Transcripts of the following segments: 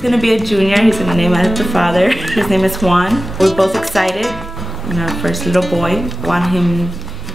He's gonna be a junior. He's gonna name after the father. His name is Juan. We're both excited. Know, our first little boy. Want him,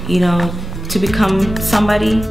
you know, to become somebody.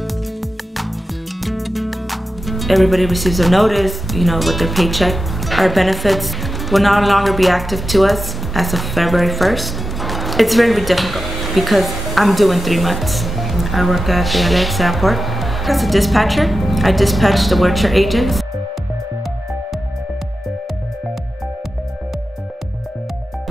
Everybody receives a notice, you know, with their paycheck. Our benefits will no longer be active to us as of February 1st. It's very difficult because I'm doing three months. I work at the LAX airport. As a dispatcher, I dispatch the wheelchair agents.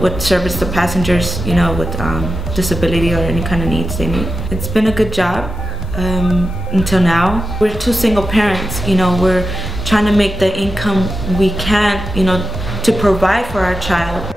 Would service the passengers, you know, with um, disability or any kind of needs they need. It's been a good job um, until now. We're two single parents, you know, we're trying to make the income we can, you know, to provide for our child.